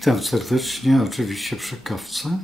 Witam serdecznie, oczywiście przy kawce.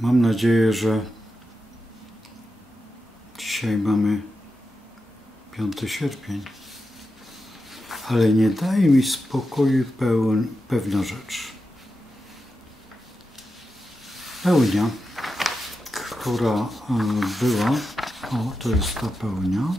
Mam nadzieję, że dzisiaj mamy 5 sierpień, ale nie daje mi spokoju pełen, pewna rzecz. Pełnia, która e, była, o to jest ta pełnia,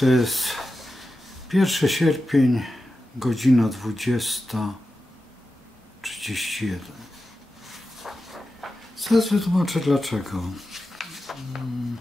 to jest 1 sierpień, godzina 20.31. Zaraz wytłumaczę dlaczego. Mm.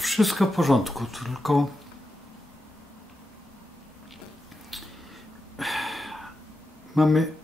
Wszystko w porządku, tylko mamy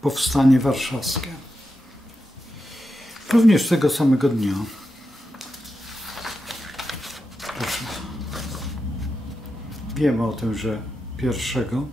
powstanie warszawskie. Również tego samego dnia. Proszę. Wiemy o tym, że pierwszego.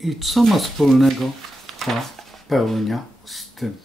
I co ma wspólnego ta pełnia z tym,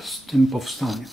z tym powstaniem?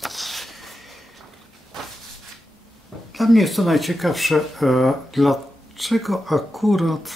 Dla mnie jest to najciekawsze, e, dlaczego akurat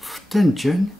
w ten dzień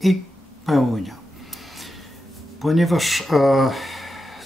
i pełnia ponieważ e,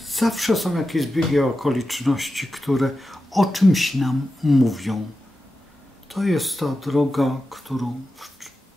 zawsze są jakieś zbiegi okoliczności, które o czymś nam mówią. To jest ta droga, którą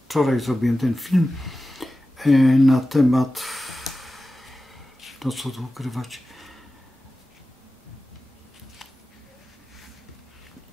wczoraj zrobiłem ten film e, na temat, no co tu ukrywać,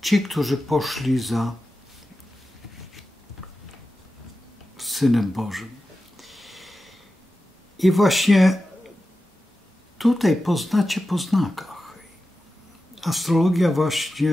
ci, którzy poszli za Synem Bożym. I właśnie tutaj poznacie po znakach. Astrologia właśnie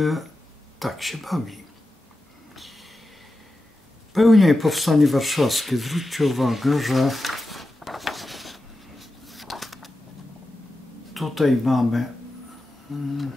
tak się bawi. Pełnia i powstanie warszawskie. Zwróćcie uwagę, że tutaj mamy mm,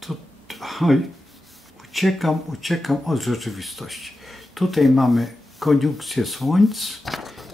tu, oj, uciekam, uciekam od rzeczywistości. Tutaj mamy koniunkcję słońc,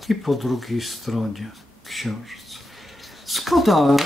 i po drugiej stronie księżyc. Szkoda,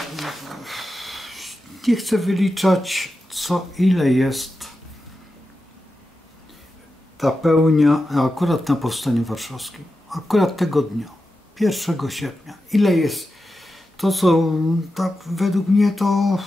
nie chcę wyliczać, co ile jest ta pełnia akurat na Powstaniu Warszawskim, akurat tego dnia, 1 sierpnia. Ile jest to, co tak według mnie to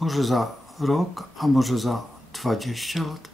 może za rok, a może za 20 lat,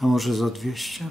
a może za 200.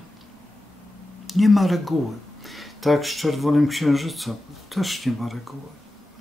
Nie ma reguły. Tak z Czerwonym Księżycem też nie ma reguły.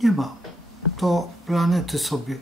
Nie ma. To planety sobie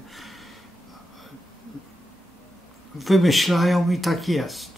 wymyślają i tak jest.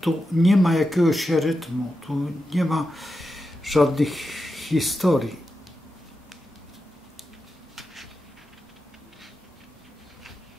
Tu nie ma jakiegoś rytmu, tu nie ma żadnych historii.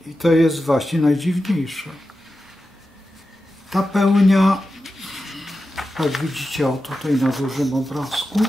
I to jest właśnie najdziwniejsze. Ta pełnia jak widzicie o tutaj na dużym obrazku,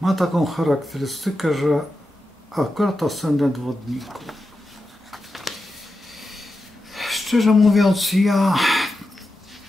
ma taką charakterystykę, że akurat ascendent wodniku. Szczerze mówiąc, ja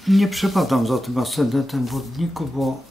nie przepadam za tym ascendentem wodniku, bo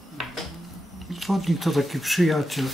wodnik to taki przyjaciel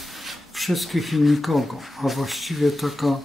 wszystkich i nikogo, a właściwie taka,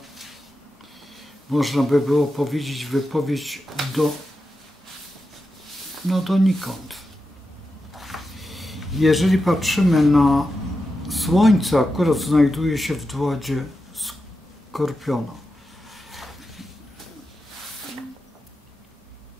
można by było powiedzieć, wypowiedź do no donikąd. Jeżeli patrzymy na Słońce, akurat znajduje się w dładzie Skorpiona.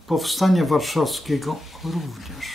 Powstania Warszawskiego również.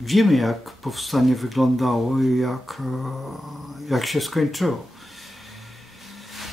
Wiemy, jak powstanie wyglądało i jak, e, jak się skończyło.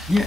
Nie,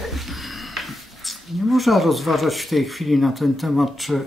nie można rozważać w tej chwili na ten temat, czy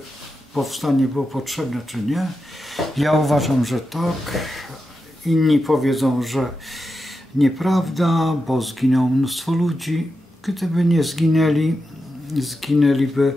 powstanie było potrzebne, czy nie. Ja uważam, że tak. Inni powiedzą, że nieprawda, bo zginęło mnóstwo ludzi. Gdyby nie zginęli, zginęliby.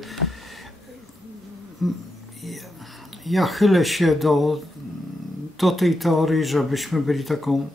Ja chylę się do, do tej teorii, żebyśmy byli taką,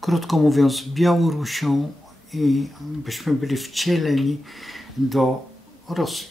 krótko mówiąc, Białorusią i byśmy byli wcieleni do Rosji.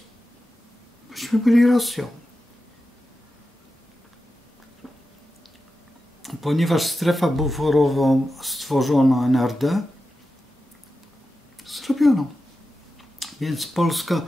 Myśmy byli Rosją. Ponieważ strefa buforową stworzono NRD, zrobiono. Więc Polska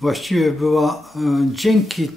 właściwie była e, dzięki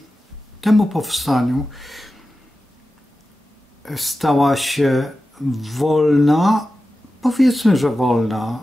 temu powstaniu stała się wolna, powiedzmy, że wolna.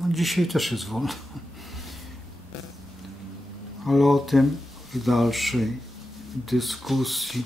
No, dzisiaj też jest wolna. Ale o tym w dalszej dyskusji.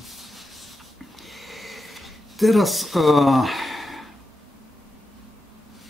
Teraz e,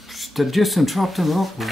w 1944 roku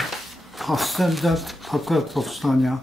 ascendent akurat powstania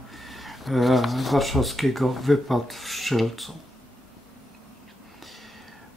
e, warszawskiego wypadł w Strzelcu.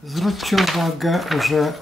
Zwróćcie uwagę, że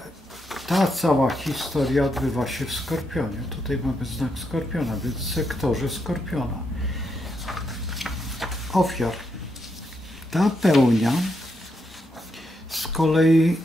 ta cała historia odbywa się w Skorpionie. Tutaj mamy znak Skorpiona, więc w sektorze Skorpiona. Ofiar. Ta pełnia z kolei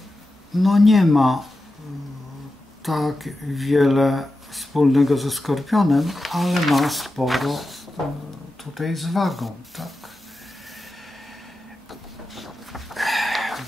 no nie ma mm, tak wiele wspólnego ze Skorpionem, ale ma sporo mm, tutaj z wagą, tak.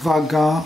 Waga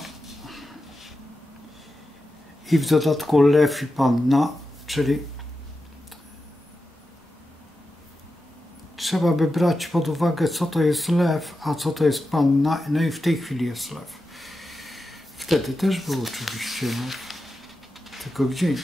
i w dodatku lew i panna, czyli trzeba by brać pod uwagę, co to jest lew, a co to jest panna, no i w tej chwili jest lew. Wtedy też był oczywiście lew, tylko gdzie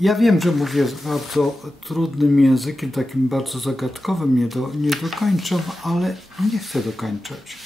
Ja wiem, że mówię bardzo trudnym językiem, takim bardzo zagadkowym, nie, do, nie dokończę, ale nie chcę dokończać.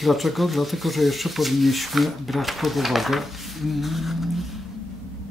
Dlaczego? Dlatego, że jeszcze powinniśmy brać pod uwagę mm,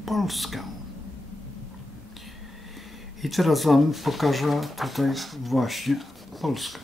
Polskę. I teraz Wam pokażę tutaj właśnie Polskę.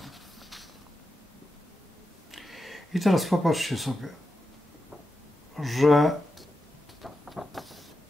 I teraz popatrzcie sobie, że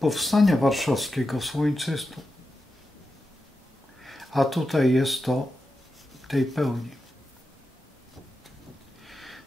powstania warszawskiego słońce jest. A tutaj jest to tej pełni.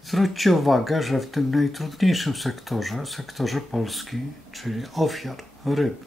Zwróćcie uwagę, że w tym najtrudniejszym sektorze, sektorze Polski, czyli ofiar, ryb,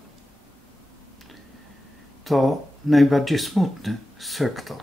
to najbardziej smutny sektor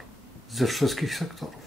ze wszystkich sektorów.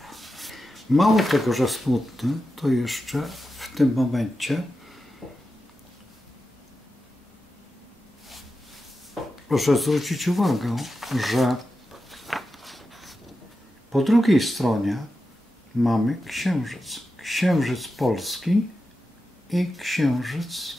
Mało tego, że smutny, to jeszcze w tym momencie proszę zwrócić uwagę, że po drugiej stronie mamy księżyc. Księżyc polski i księżyc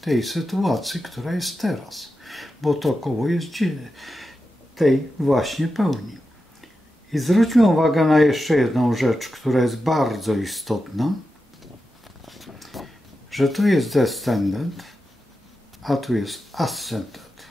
tej sytuacji, która jest teraz, bo to koło jest tej właśnie pełni. I zwróćmy uwagę na jeszcze jedną rzecz, która jest bardzo istotna, że tu jest descendant, a tu jest ascendant.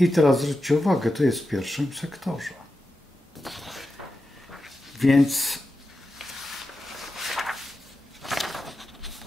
I teraz zwróćcie uwagę, to jest w pierwszym sektorze. Więc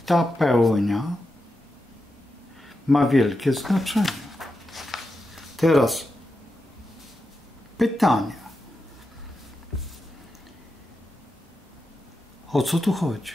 ta pełnia ma wielkie znaczenie. Teraz pytanie. O co tu chodzi?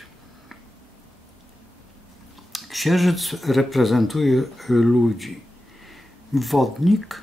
Księżyc reprezentuje ludzi. Wodnik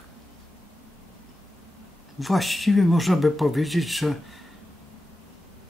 właściwie można by powiedzieć, że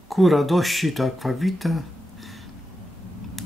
ku radości to akwawite,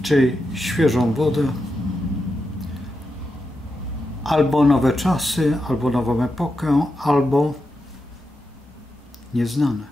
czyli świeżą wodę, albo nowe czasy, albo nową epokę, albo nieznane.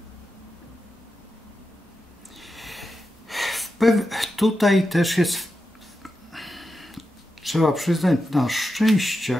Tutaj też jest, trzeba przyznać na szczęście,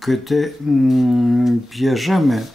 gdy mm, bierzemy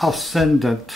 ascendent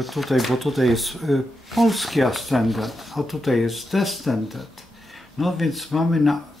e, tutaj, bo tutaj jest e, polski ascendent, a tutaj jest descendant. No więc mamy na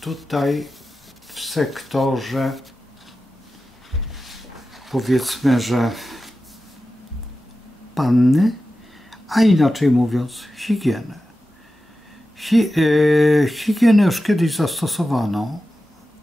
tutaj w sektorze powiedzmy, że panny, a inaczej mówiąc higienę. Hi, e, higienę już kiedyś zastosowano,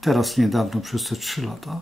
teraz niedawno przez te trzy lata,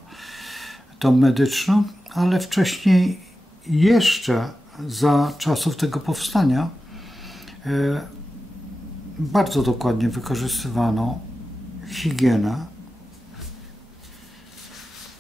tą medyczną, ale wcześniej jeszcze za czasów tego powstania e, bardzo dokładnie wykorzystywano higienę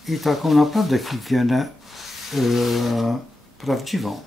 i taką naprawdę higienę yy, prawdziwą.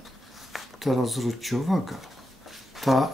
Teraz zwróćcie uwagę. Ta,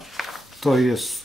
to jest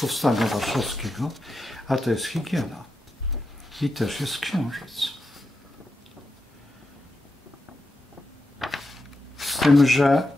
powstania warszawskiego, a to jest higiena. I też jest księżyc. Z tym, że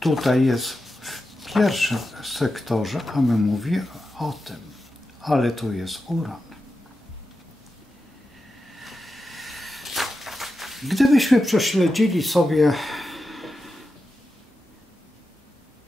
tutaj jest w pierwszym sektorze, a my mówimy o tym, ale tu jest uran. Gdybyśmy prześledzili sobie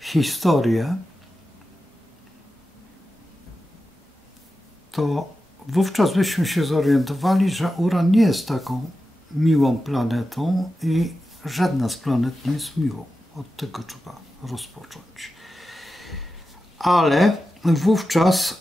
historię, to wówczas byśmy się zorientowali, że Uran nie jest taką miłą planetą i żadna z planet nie jest miłą. Od tego trzeba rozpocząć. Ale wówczas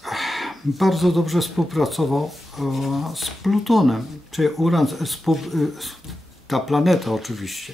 bardzo dobrze współpracował e, z Plutonem, czy Uran, ta planeta oczywiście,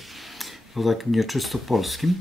to takim nieczysto polskim,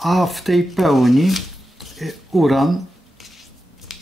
a w tej pełni Uran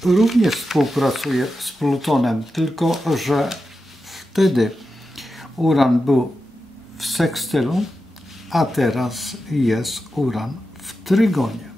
również współpracuje z Plutonem, tylko że wtedy Uran był w sekstylu, a teraz jest Uran w trygonie.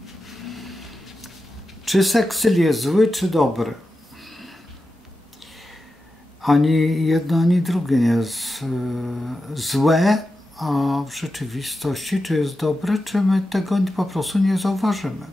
Czy sekstyl jest zły, czy dobry? Ani jedno, ani drugie nie jest e, złe, a w rzeczywistości, czy jest dobre, czy my tego po prostu nie zauważymy.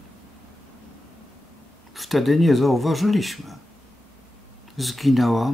Wtedy nie zauważyliśmy. Zginęła,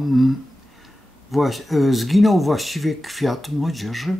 e, zginął właściwie kwiat młodzieży.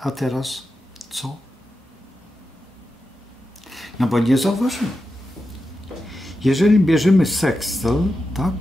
A teraz co? No bo nie zauważymy. Jeżeli bierzemy sekstel, tak?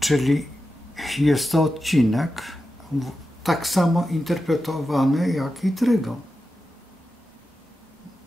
Czyli jest to odcinek tak samo interpretowany jak i trygon.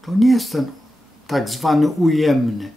To nie jest ten tak zwany ujemny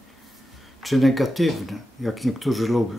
czy negatywny, jak niektórzy lubią.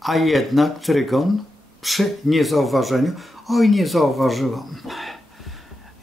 A jednak trygon przy niezauważeniu, oj nie zauważyłam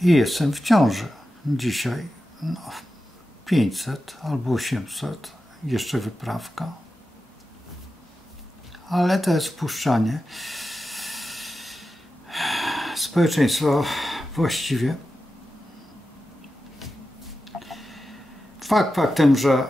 i jestem w ciąży. Dzisiaj no, 500 albo 800, jeszcze wyprawka. Ale to jest wpuszczanie społeczeństwa właściwie. Fakt faktem, że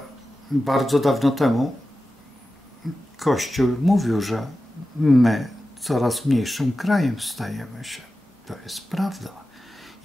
bardzo dawno temu Kościół mówił, że my coraz mniejszym krajem stajemy się. To jest prawda.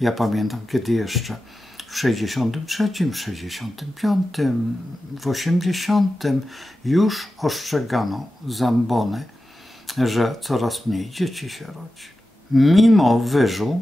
Ja pamiętam, kiedy jeszcze w 63, 65, w 80 już ostrzegano zambony, że coraz mniej dzieci się rodzi mimo wyżu,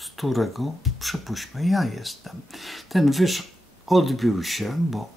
z którego przypuśćmy ja jestem. Ten wyż odbił się, bo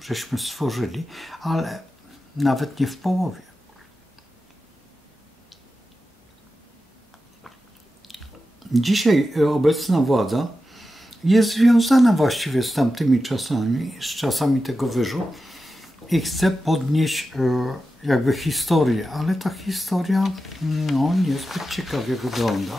żeśmy stworzyli, ale nawet nie w połowie. Dzisiaj obecna władza jest związana właściwie z tamtymi czasami, z czasami tego wyżu i chce podnieść e, jakby historię, ale ta historia no, niezbyt ciekawie wygląda.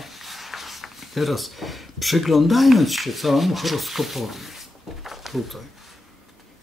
Teraz przyglądając się całemu horoskopowi tutaj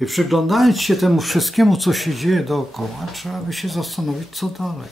i przyglądając się temu wszystkiemu, co się dzieje dookoła, trzeba by się zastanowić, co dalej.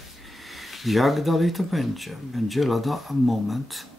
Jak dalej to będzie? Będzie lada moment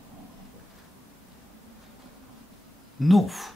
nów.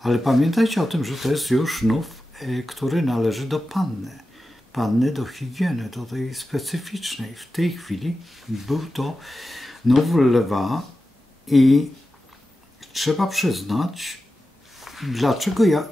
Ale pamiętajcie o tym, że to jest już nów, y, który należy do panny panny do higieny, do tej specyficznej. W tej chwili był to Nowul Lewa i trzeba przyznać, dlaczego ja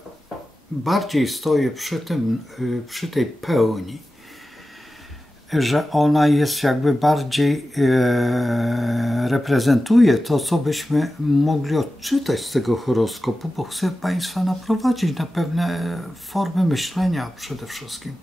bardziej stoję przy, tym, y, przy tej pełni, że ona jest jakby bardziej e, reprezentuje to, co byśmy mogli odczytać z tego horoskopu, bo chcę Państwa naprowadzić na pewne formy myślenia przede wszystkim.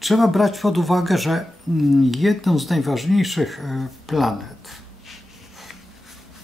Trzeba brać pod uwagę, że mm, jedną z najważniejszych e, planet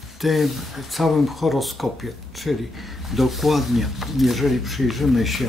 w tym całym horoskopie, czyli dokładnie, jeżeli przyjrzymy się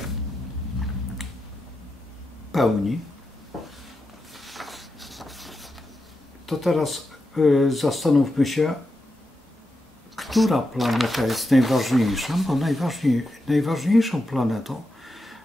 pełni, to teraz e, zastanówmy się, która planeta jest najważniejsza, bo najważniej, najważniejszą planetą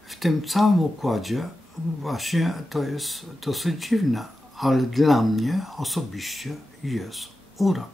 w tym całym układzie właśnie to jest dosyć dziwne, ale dla mnie osobiście jest uran.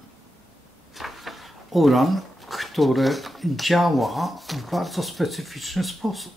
Uran, który działa w bardzo specyficzny sposób.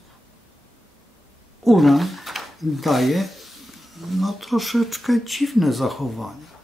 Uran daje no, troszeczkę dziwne zachowania.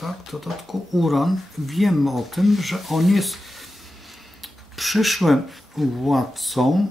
Tak? W dodatku uran, wiemy o tym, że on jest przyszłym władcą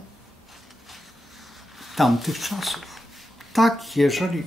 tamtych czasów. Tak, jeżeli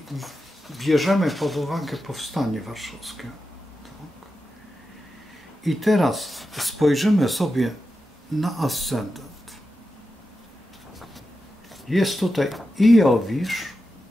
bierzemy pod uwagę powstanie warszawskie. Tak? I teraz spojrzymy sobie na ascendent. Jest tutaj i Jowisz,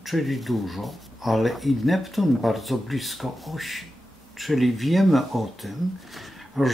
czyli dużo, ale i Neptun bardzo blisko osi. Czyli wiemy o tym,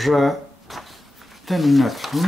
że ten Neptun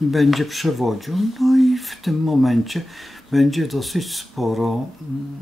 będzie przewodził, no i w tym momencie będzie dosyć sporo mm,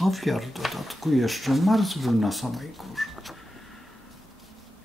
ofiar. W dodatku jeszcze Mars był na samej górze.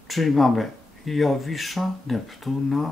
Czyli mamy Jowisza, Neptuna,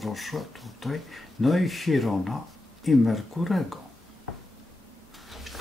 proszę tutaj, no i Chirona i Merkurego.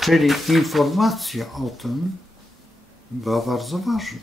Czyli informacja o tym była bardzo ważna.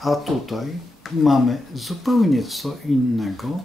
A tutaj mamy zupełnie co innego,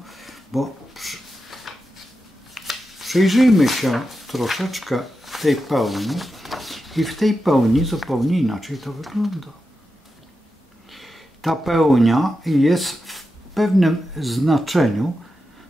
bo przy... przyjrzyjmy się troszeczkę tej pełni i w tej pełni zupełnie inaczej to wygląda. Ta pełnia jest w pewnym znaczeniu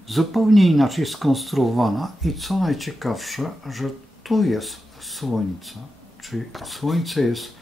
zupełnie inaczej skonstruowana i co najciekawsze, że tu jest Słońce, czyli Słońce jest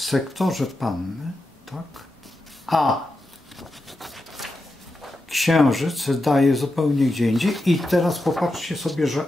sektorze Panny, tak? a Księżyc daje zupełnie gdzie indziej. I teraz popatrzcie sobie, że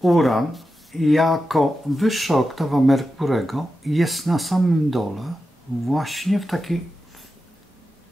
Uran jako wyższa oktawa Merkurego jest na samym dole, właśnie w takiej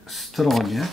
stronie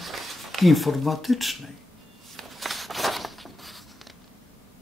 informatycznej.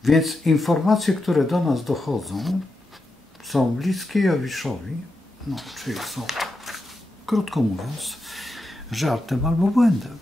Więc informacje, które do nas dochodzą, są bliskie Jowiszowi, no, czyli są, krótko mówiąc, żartem albo błędem.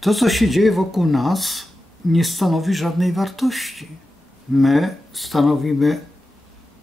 To, co się dzieje wokół nas, nie stanowi żadnej wartości. My stanowimy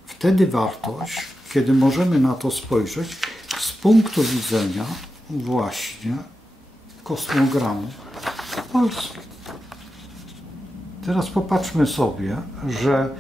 wtedy wartość, kiedy możemy na to spojrzeć z punktu widzenia właśnie kosmogramu Polski. Teraz popatrzmy sobie, że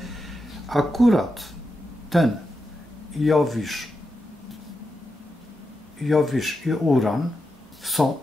akurat ten Jowisz, Jowisz i Uran są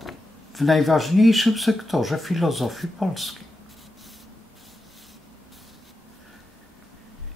w najważniejszym sektorze filozofii polskiej.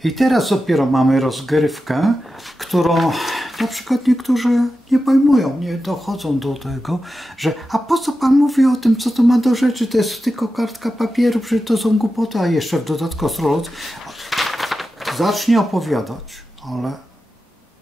I teraz dopiero mamy rozgrywkę, którą na przykład niektórzy nie pojmują, nie dochodzą do tego, że a po co pan mówi o tym, co to ma do rzeczy, to jest tylko kartka papieru, przecież to są głupoty, a jeszcze w dodatku astrolog zacznie opowiadać, ale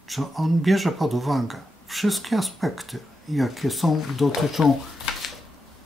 czy on bierze pod uwagę wszystkie aspekty, jakie są, dotyczą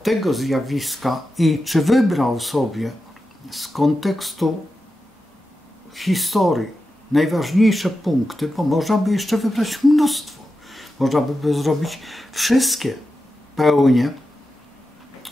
tego zjawiska i czy wybrał sobie z kontekstu historii najważniejsze punkty, bo można by jeszcze wybrać mnóstwo. Można by zrobić wszystkie pełnie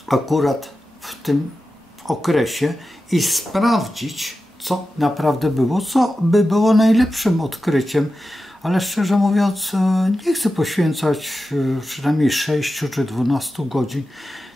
akurat w tym okresie i sprawdzić, co naprawdę było, co by było najlepszym odkryciem, ale szczerze mówiąc, e, nie chcę poświęcać e, przynajmniej 6 czy 12 godzin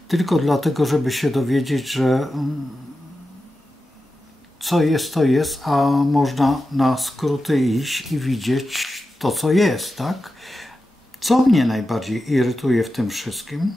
tylko dlatego, żeby się dowiedzieć, że mm, co jest, to jest, a można na skróty iść i widzieć to, co jest, tak? Co mnie najbardziej irytuje w tym wszystkim?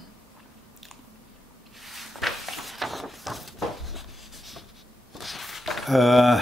E,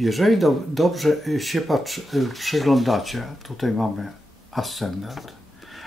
jeżeli do, dobrze się patrzy, przyglądacie, tutaj mamy ascendent,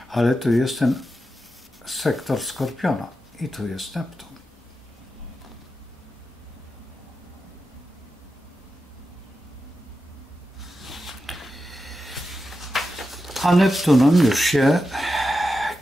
ale tu jest ten sektor skorpiona i tu jest Neptun. A Neptunem już się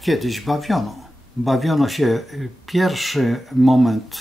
kiedyś bawiono. Bawiono się y, pierwszy moment,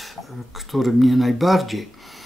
który mnie najbardziej, y,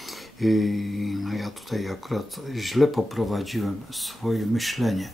no ja tutaj akurat źle poprowadziłem swoje myślenie,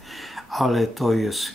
ale to jest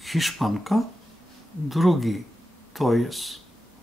Hiszpanka drugi to jest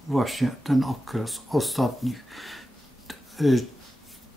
właśnie ten okres ostatnich y,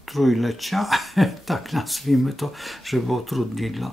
trójlecia, tak nazwijmy to, żeby było trudniej dla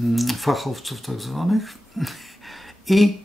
mm, fachowców tak zwanych. I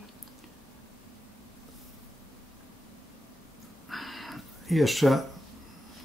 jeszcze,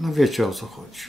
no wiecie o co chodzi.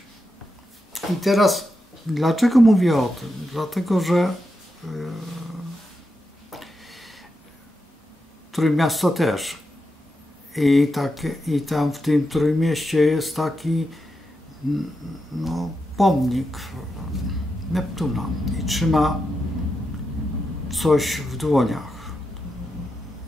I teraz, dlaczego mówię o tym? Dlatego, że yy, Trójmiasto też. I, tak, I tam w tym Trójmieście jest taki no, pomnik Neptuna i trzyma coś w dłoniach,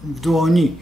w dłoni.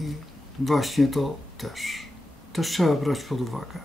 I właśnie to też, też trzeba brać pod uwagę.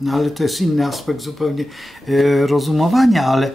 No ale to jest inny aspekt zupełnie e, rozumowania, ale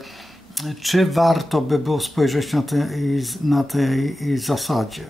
czy warto by było spojrzeć na, tej, na tej zasadzie?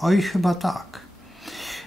Oj, chyba tak.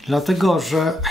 Dlatego, że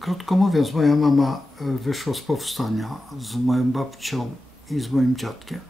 krótko mówiąc, moja mama wyszła z powstania z moją babcią i z moim dziadkiem.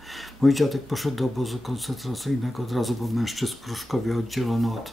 Mój dziadek poszedł do obozu koncentracyjnego od razu, bo mężczyzn w Pruszkowie oddzielono od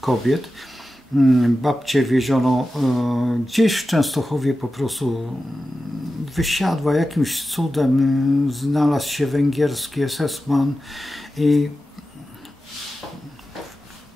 kobiet. Mm, babcie wieziono e, gdzieś w Częstochowie po prostu mm, wysiadła jakimś cudem, mm, znalazł się węgierski SS-man i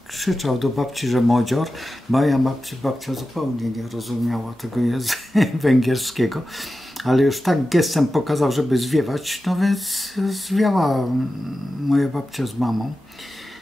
krzyczał do babci, że modzior. Moja babcia, babcia zupełnie nie rozumiała tego języka węgierskiego, ale już tak gestem pokazał, żeby zwiewać, no więc zwiała moja babcia z mamą.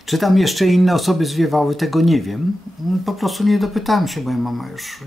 Czy tam jeszcze inne osoby zwiewały, tego nie wiem. Po prostu nie dopytałem się, moja mama już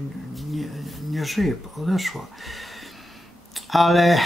nie, nie żyje, odeszła. Ale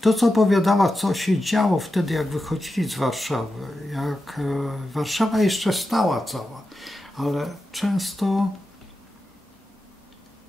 to, co opowiadała, co się działo wtedy, jak wychodzili z Warszawy, jak e, Warszawa jeszcze stała cała, ale często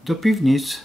do piwnic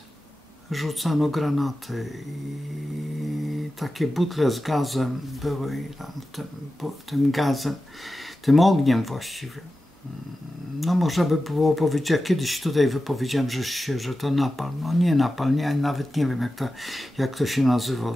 rzucano granaty i takie butle z gazem były tam tym, tym gazem tym ogniem właściwie. No można by było powiedzieć, ja kiedyś tutaj wypowiedziałem, że, się, że to napal. No nie napal, nie, nawet nie wiem jak, ta, jak to się nazywa.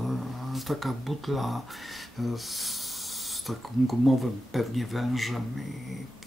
Taka butla z, z takim gumowym pewnie wężem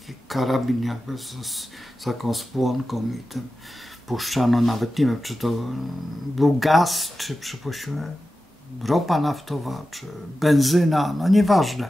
i karabin jakby z, z, taką spłonką i tym puszczano nawet, nie wiem czy to był gaz, czy przypuśćmy ropa naftowa, czy benzyna, no nieważne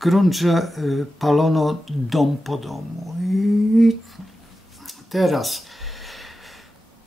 grunt, że y, palono dom po domu. I teraz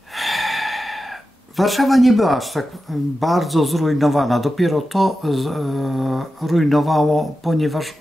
Warszawa nie była aż tak bardzo zrujnowana. Dopiero to e, rujnowało, ponieważ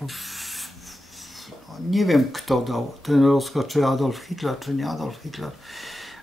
nie wiem kto dał ten rozkaz, czy Adolf Hitler, czy nie Adolf Hitler,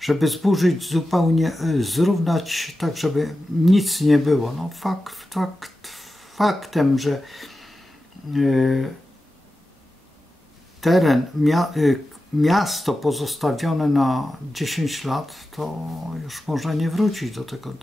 żeby zburzyć zupełnie, zrównać tak, żeby nic nie było. No fakt, fakt, faktem, że Y, teren, y, miasto pozostawione na 10 lat, to już można nie wrócić do tego y,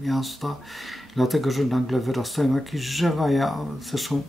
miasta, dlatego że nagle wyrastają jakieś drzewa. Ja zresztą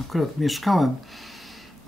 akurat mieszkałem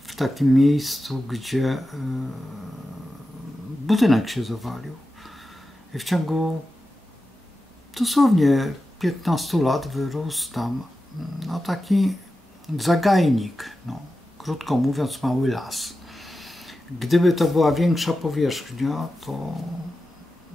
w takim miejscu, gdzie budynek się zawalił. I w ciągu dosłownie 15 lat wyrósł tam no, taki zagajnik, no, krótko mówiąc mały las. Gdyby to była większa powierzchnia, to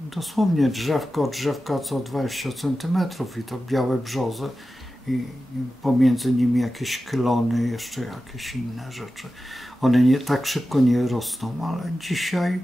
dosłownie drzewko drzewka co 20 cm i to białe brzozy i pomiędzy nimi jakieś klony, jeszcze jakieś inne rzeczy. One nie, tak szybko nie rosną, ale dzisiaj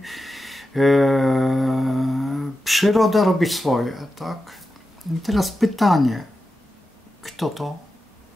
e, przyroda robi swoje, tak? I teraz pytanie, kto to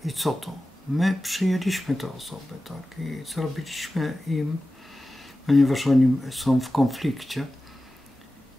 i co to? My przyjęliśmy te osoby, tak, i zrobiliśmy im, ponieważ oni są w konflikcie,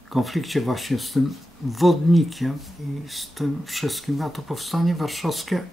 konflikcie właśnie z tym wodnikiem i z tym wszystkim, a to powstanie warszawskie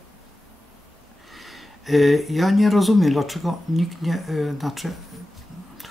y, ja nie rozumiem, dlaczego nikt nie, y, znaczy,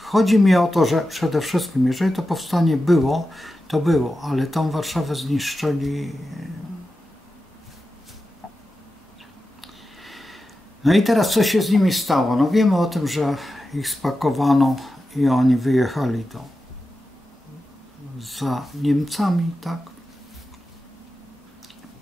chodzi mi o to, że przede wszystkim, jeżeli to powstanie było, to było, ale tą Warszawę zniszczyli No i teraz co się z nimi stało? No wiemy o tym, że ich spakowano i oni wyjechali do za Niemcami, tak?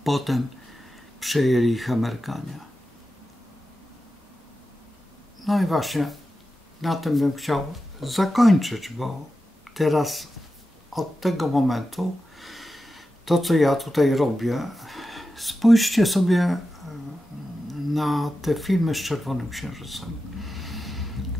Potem przejęli ich Amerykanie. No i właśnie na tym bym chciał zakończyć, bo teraz od tego momentu to, co ja tutaj robię, spójrzcie sobie na te filmy z Czerwonym Księżycem.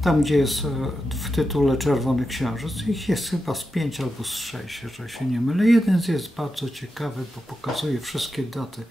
Tam, gdzie jest e, w tytule Czerwony Księżyc, ich jest chyba z pięć albo z sześć, jeżeli się nie mylę. Jeden jest bardzo ciekawy, bo pokazuje wszystkie daty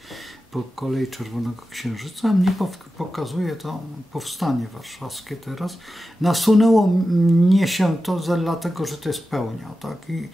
po kolei Czerwonego Księżyca, mnie pokazuje to powstanie warszawskie teraz. Nasunęło mnie się to dlatego, że to jest pełnia, tak? I,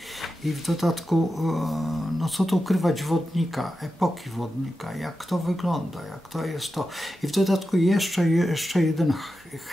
i w dodatku, e, no co tu ukrywać wodnika, epoki wodnika, jak to wygląda, jak to jest to. I w dodatku jeszcze, jeszcze jeden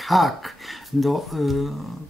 hak do, e,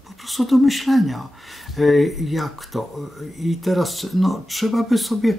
po prostu do myślenia, e, jak to. I teraz, no, trzeba by sobie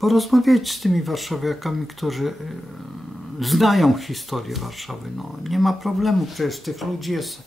porozmawiać z tymi warszawiakami, którzy y, znają historię Warszawy. No, nie ma problemu, przecież tych ludzi jest.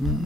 Mm,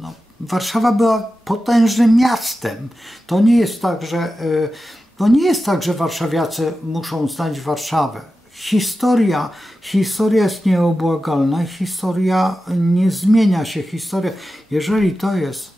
no, Warszawa była potężnym miastem. To nie jest tak, że y, to nie jest tak, że warszawiacy muszą znać Warszawę. Historia, historia jest nieobłagalna, historia nie zmienia się. Historia, jeżeli to jest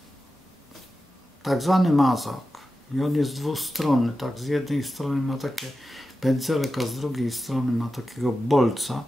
tak zwany Mazak, i on jest dwustronny, tak, z jednej strony ma takie pędzelek, a z drugiej strony ma takiego bolca,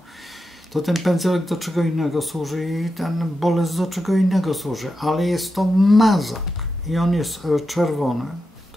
to ten pędzelek do czego innego służy i ten bolec do czego innego służy, ale jest to mazak. I on jest e, czerwony,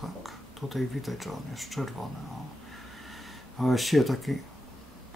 tak, tutaj widać, że on jest czerwony, o. a właściwie taki,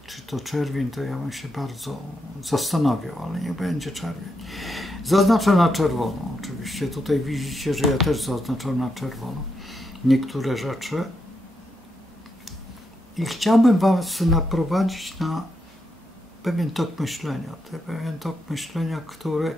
czy to czerwień, to ja bym się bardzo zastanawiał, ale nie będzie czerwień. Zaznaczę na czerwono, oczywiście, tutaj widzicie, że ja też zaznaczam na czerwono niektóre rzeczy. I chciałbym Was naprowadzić na pewien tok myślenia. Pewien tok myślenia, który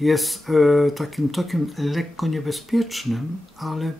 jest e, takim tokiem lekko niebezpiecznym, ale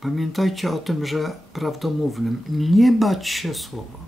pamiętajcie o tym, że prawdomównym. Nie bać się słowa.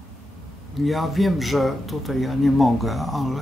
Ja wiem, że tutaj ja nie mogę, ale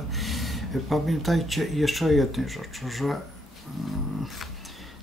pamiętajcie jeszcze o jednej rzeczy, że mm,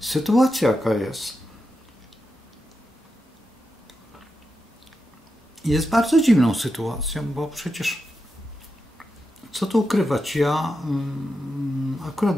sytuacja jaka jest, jest bardzo dziwną sytuacją, bo przecież co tu ukrywać, ja mm, akurat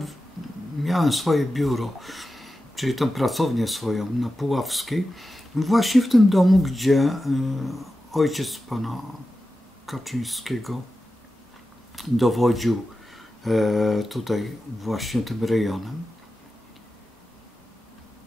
miałem swoje biuro, czyli tą pracownię swoją na Puławskiej, właśnie w tym domu, gdzie y, ojciec pana Kaczyńskiego dowodził e, tutaj właśnie tym rejonem.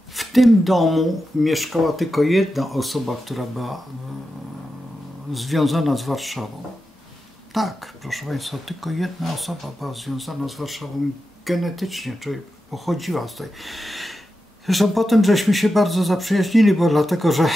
W tym domu mieszkała tylko jedna osoba, która była e, związana z Warszawą. Tak, proszę Państwa, tylko jedna osoba była związana z Warszawą genetycznie, czyli pochodziła z tej. Zresztą potem żeśmy się bardzo zaprzyjaźnili, bo dlatego, że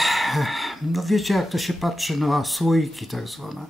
no wiecie, jak to się patrzy na słoiki tak zwane.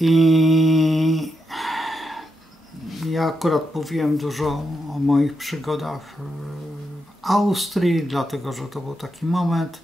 I ja akurat mówiłem dużo o moich przygodach w Austrii, dlatego że to był taki moment,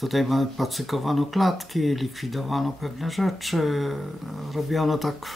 Tutaj pacykowano klatki, likwidowano pewne rzeczy, robiono tak.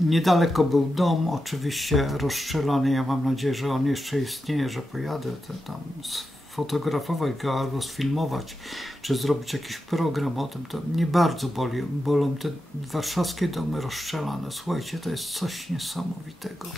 Niedaleko był dom, oczywiście rozstrzelany. Ja mam nadzieję, że on jeszcze istnieje, że pojadę tam sfotografować go albo sfilmować, czy zrobić jakiś program o tym. To nie bardzo boli, bolą te warszawskie domy rozstrzelane. Słuchajcie, to jest coś niesamowitego.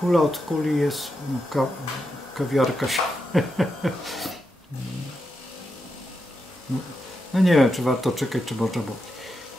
Kula od kuli jest no, ka kawiarka. No nie wiem, czy warto czekać, czy można było.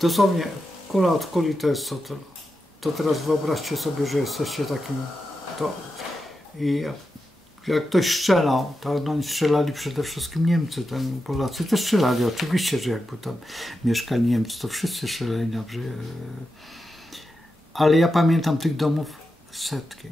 Dosłownie, kula od kuli to jest co to. To teraz wyobraźcie sobie, że jesteście takim. To, I jak ktoś strzelał, to no, strzelali przede wszystkim Niemcy, tam Polacy też strzelali. Oczywiście, że jakby tam mieszkali Niemcy, to wszyscy strzelali na brzeg. Ale ja pamiętam tych domów setki.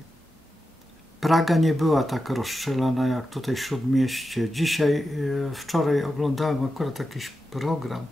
Praga nie była tak rozstrzelana jak tutaj w Śródmieście. Dzisiaj, y, wczoraj oglądałem akurat jakiś program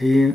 i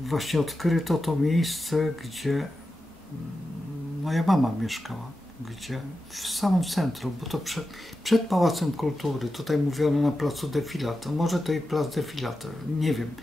właśnie odkryto to miejsce, gdzie mm, moja mama mieszkała gdzie w samym centrum, bo to przed, przed Pałacem Kultury, tutaj mówiono na placu Defilat, może to i plac Defilat, nie wiem.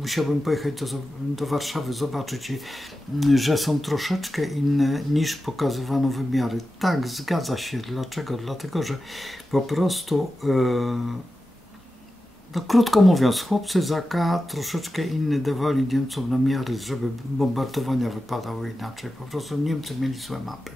Musiałbym pojechać do, do Warszawy, zobaczyć, i, że są troszeczkę inne niż pokazywano wymiary. Tak, zgadza się. Dlaczego? Dlatego, że po prostu no krótko mówiąc, chłopcy z AK troszeczkę inny dawali Niemcom na miary, żeby bombardowania wypadały inaczej. Po prostu Niemcy mieli złe mapy,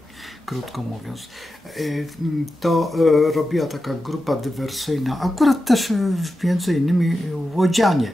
krótko mówiąc. Y, to y, robiła taka grupa dywersyjna, akurat też y, między innymi łodzianie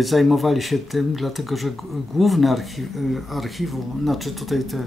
zajmowali się tym, dlatego że główne archi archiwum, znaczy tutaj ten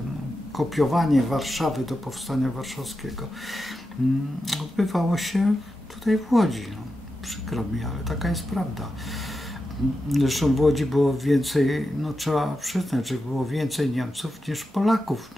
kopiowanie Warszawy do powstania warszawskiego odbywało się tutaj w Łodzi. No przykro mi, ale taka jest prawda. Zresztą w Łodzi było więcej, no trzeba przyznać, że było więcej Niemców niż Polaków.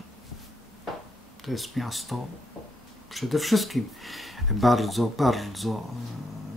To jest miasto przede wszystkim bardzo, bardzo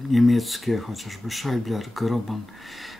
e, niemieckie, chociażby Scheibler, Groman.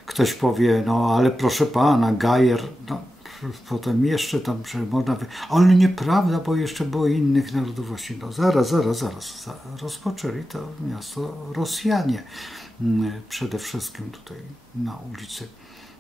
Ktoś powie, no ale proszę pana, Gajer, no, potem jeszcze tam, że można, by... ale nieprawda, bo jeszcze było innych narodowości. No zaraz, zaraz, zaraz, rozpoczęli to miasto Rosjanie. Mm, przede wszystkim tutaj na ulicy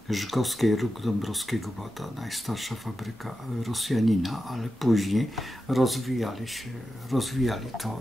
Żgowskiej Róg Dąbrowskiego była ta najstarsza fabryka Rosjanina, ale później rozwijali się, rozwijali to,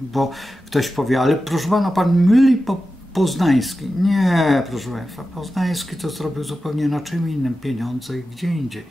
bo ktoś powie, ale proszę pana, pan myli po Poznański. Nie, proszę Państwa, Poznański to zrobił zupełnie na czym innym pieniądze i gdzie indziej.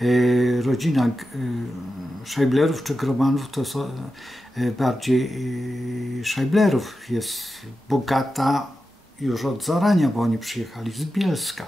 E, rodzina e, Scheiblerów czy Gromanów to są e, bardziej Scheiblerów. Jest bogata już od zarania, bo oni przyjechali z Bielska.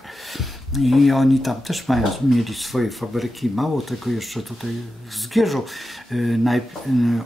I oni tam też mają, mieli swoje fabryki. Mało tego jeszcze tutaj w Zgierzu y, y,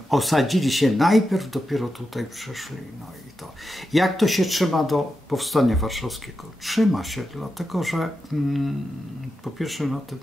osadzili się najpierw, dopiero tutaj przeszli. No i to. Jak to się trzyma do powstania warszawskiego? Trzyma się, dlatego że mm, po pierwsze na tym,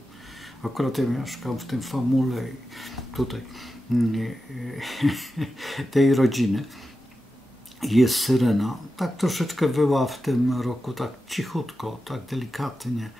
akurat ja mieszkam w tym famule tutaj y, tej rodziny jest syrena. Tak troszeczkę była w tym roku, tak cichutko, tak delikatnie,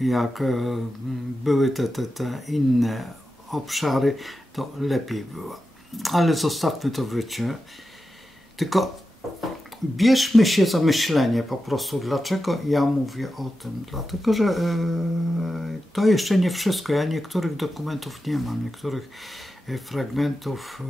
jak e, były te, te, te inne obszary, to lepiej była. Ale zostawmy to wycie. Tylko bierzmy się za myślenie po prostu, dlaczego ja mówię o tym. Dlatego, że e, to jeszcze nie wszystko. Ja niektórych dokumentów nie mam, niektórych e, fragmentów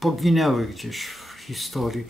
poginęły gdzieś w historii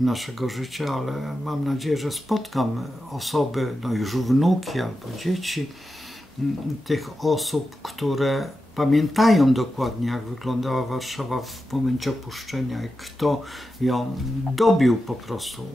naszego życia, ale mam nadzieję, że spotkam osoby, no już wnuki albo dzieci tych osób, które pamiętają dokładnie, jak wyglądała Warszawa w momencie opuszczenia i kto ją dobił po prostu,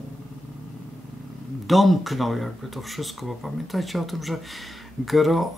domknął jakby to wszystko, bo pamiętajcie o tym, że Gro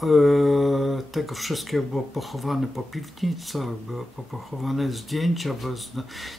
e, tego wszystkiego było pochowane po piwnicach, było pochowane zdjęcia, bez,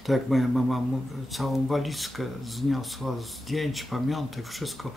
tak jak moja mama mówi, całą walizkę zniosła zdjęć, pamiątek, wszystko,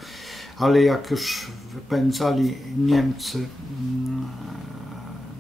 ale jak już wypędzali Niemcy, mm,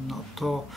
no to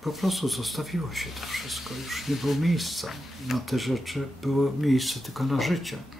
po prostu zostawiło się to wszystko, już nie było miejsca na te rzeczy, było miejsce tylko na życie. i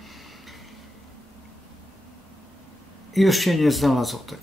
już się nie znalazło tego.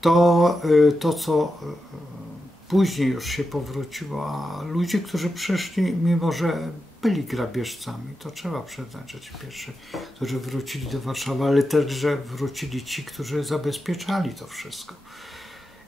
To, y, to co y, później już się powróciło, a ludzie, którzy przyszli, mimo że byli grabieżcami, to trzeba przyznać, że ci pierwsi, którzy wrócili do Warszawy, ale też, że wrócili ci, którzy zabezpieczali to wszystko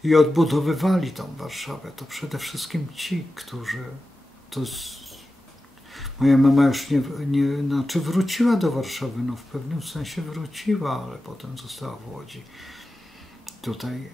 i odbudowywali tą Warszawę, to przede wszystkim ci, którzy to Moja mama już nie, nie, znaczy wróciła do Warszawy, no w pewnym sensie wróciła, ale potem została w Łodzi. Tutaj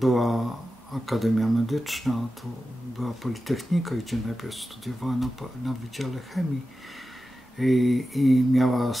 była Akademia Medyczna, tu była Politechnika, gdzie najpierw studiowała na, na Wydziale Chemii i, i miała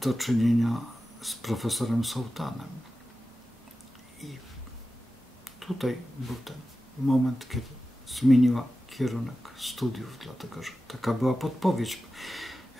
do czynienia z profesorem Sołtanem. I tutaj był ten moment, kiedy zmieniła kierunek studiów, dlatego że taka była podpowiedź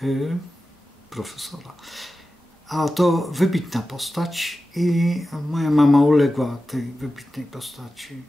y, profesora. A to wybitna postać i moja mama uległa tej wybitnej postaci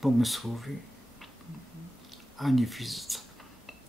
pomysłowi, a nie fizyce.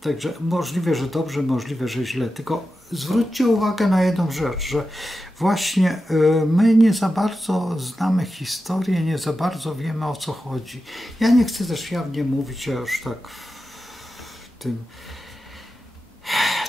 Także możliwe, że dobrze, możliwe, że źle. Tylko zwróćcie uwagę na jedną rzecz, że właśnie y, my nie za bardzo znamy historię, nie za bardzo wiemy o co chodzi. Ja nie chcę też jawnie mówić, ja już tak tym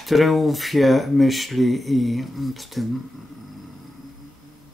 triumfie myśli i w tym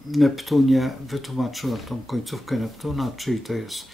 Neptunie wytłumaczyłem tą końcówkę Neptuna, czyli to jest,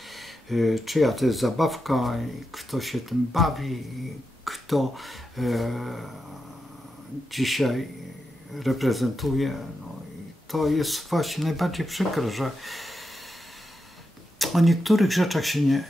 y, czyja to jest zabawka kto się tym bawi kto e, dzisiaj reprezentuje. No i to jest właśnie najbardziej przykre, że o niektórych rzeczach się nie.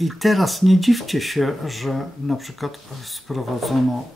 I teraz nie dziwcie się, że na przykład sprowadzono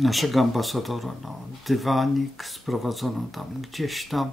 naszego ambasadora na dywanik, sprowadzono tam gdzieś tam.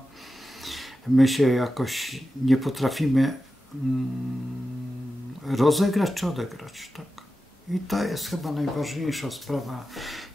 My się jakoś nie potrafimy mm, rozegrać czy odegrać, tak. I to jest chyba najważniejsza sprawa,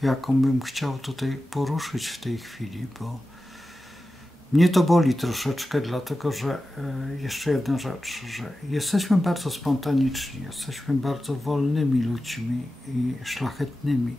jaką bym chciał tutaj poruszyć w tej chwili, bo mnie to boli troszeczkę, dlatego że e, jeszcze jedna rzecz, że jesteśmy bardzo spontaniczni, jesteśmy bardzo wolnymi ludźmi i szlachetnymi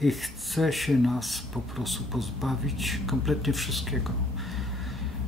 i chce się nas po prostu pozbawić kompletnie wszystkiego.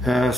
E, e,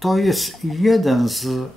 to jest jeden z,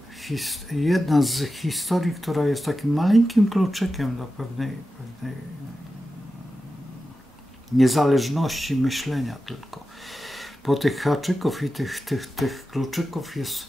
jedna z historii, która jest takim maleńkim kluczykiem do pewnej, pewnej niezależności myślenia tylko. Po tych haczyków i tych, tych, tych kluczyków jest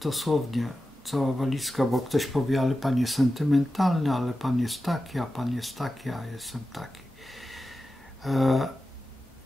dosłownie cała walizka, bo ktoś powie, ale pan jest sentymentalny, ale pan jest taki, a pan jest taki, a jestem taki. E,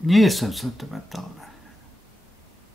nie jestem sentymentalny.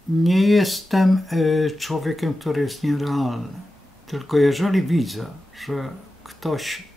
Nie jestem e, człowiekiem, który jest nierealny. Tylko jeżeli widzę, że ktoś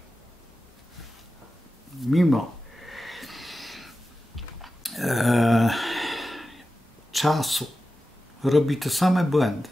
mimo e, czasu robi te same błędy,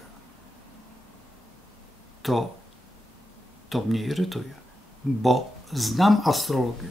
to, to mnie irytuje, bo znam astrologię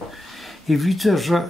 i widzę, że e,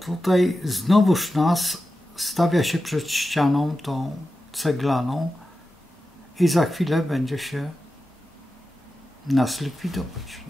tutaj znowuż nas stawia się przed ścianą tą ceglaną i za chwilę będzie się nas likwidować.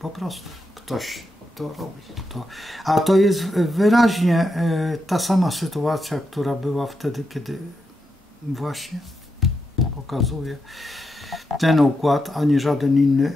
Po prostu ktoś to robi. To, a to jest wyraźnie e, ta sama sytuacja, która była wtedy, kiedy właśnie pokazuje ten układ, a nie żaden inny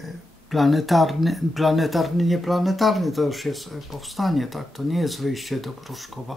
planetarny, planetarny, nieplanetarny, to już jest powstanie, tak? To nie jest wyjście do Pruszkowa,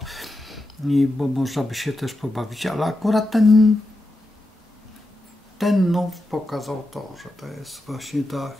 I, bo można by się też pobawić, ale akurat ten ten nów pokazał to, że to jest właśnie ta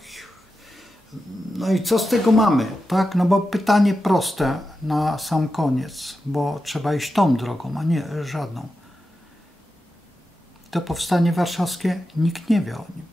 no i co z tego mamy, tak? No bo pytanie proste na sam koniec, bo trzeba iść tą drogą, a nie żadną. To powstanie warszawskie nikt nie wie o nim.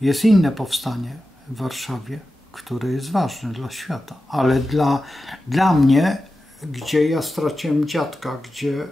Jest inne powstanie w Warszawie, które jest ważne dla świata, ale dla, dla mnie, gdzie ja straciłem dziadka, gdzie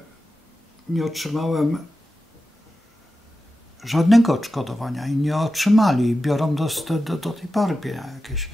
nie otrzymałem żadnego odszkodowania i nie otrzymali biorą do, do, do tej pory jakieś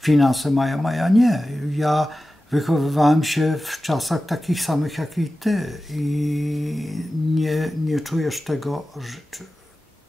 finanse mają, a ja nie. Ja wychowywałem się w czasach takich samych jak i ty i nie, nie czujesz tego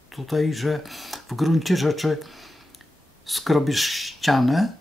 tutaj, że w gruncie rzeczy skrobisz ścianę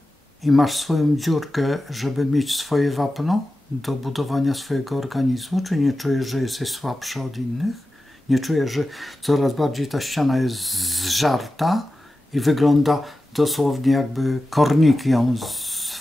i masz swoją dziurkę, żeby mieć swoje wapno do budowania swojego organizmu, czy nie czujesz, że jesteś słabszy od innych? Nie czuję, że coraz bardziej ta ściana jest zżarta i wygląda dosłownie jakby korniki ją z,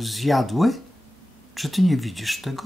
zjadły? Czy ty nie widzisz tego?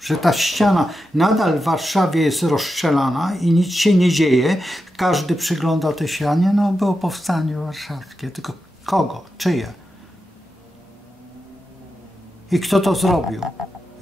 Że ta ściana nadal w Warszawie jest rozstrzelana i nic się nie dzieje. Każdy przygląda tej ścianie. No było powstanie warszawskie. Tylko kogo? Czyje? I kto to zrobił?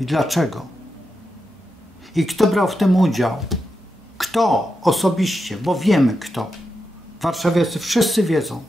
I dlaczego? I kto brał w tym udział? Kto osobiście, bo wiemy kto. Warszawiacy wszyscy wiedzą.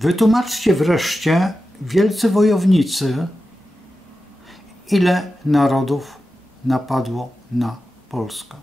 Wytłumaczcie wreszcie, wielcy wojownicy, ile narodów napadło na Polskę.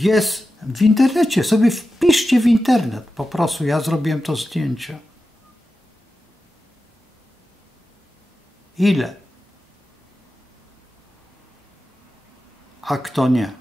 Jest w internecie. Sobie wpiszcie w internet. Po prostu ja zrobiłem to zdjęcie. Ile? A kto nie?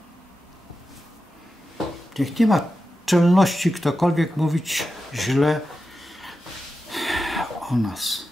Niech nie ma czelności ktokolwiek mówić źle o nas.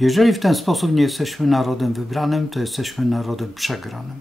Jeżeli w ten sposób nie jesteśmy narodem wybranym, to jesteśmy narodem przegranym.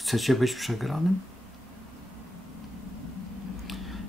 Chcecie być przegranym?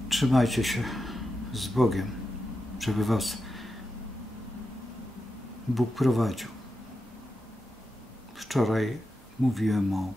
Trzymajcie się z Bogiem, żeby Was Bóg prowadził. Wczoraj mówiłem o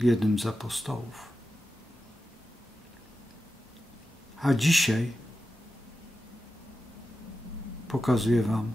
jednym z apostołów. A dzisiaj pokazuję Wam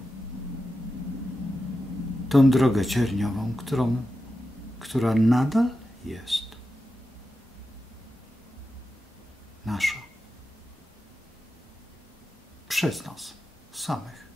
tą drogę cierniową, którą, która nadal jest nasza. Przez nas samych.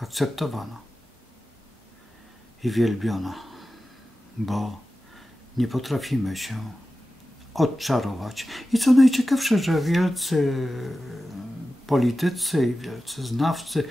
Akceptowana i wielbiona, bo nie potrafimy się odczarować. I co najciekawsze, że wielcy politycy i wielcy znawcy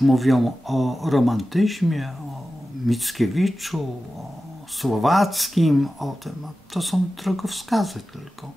mówią o romantyzmie, o Mickiewiczu, o Słowackim, o tym. To są drogowskazy tylko.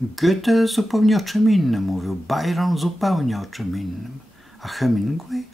Goethe zupełnie o czym innym mówił, Byron zupełnie o czym innym, a Hemingway?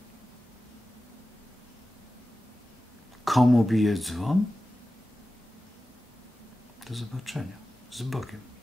Komu bije dzwon? Do zobaczenia. Z Bogiem.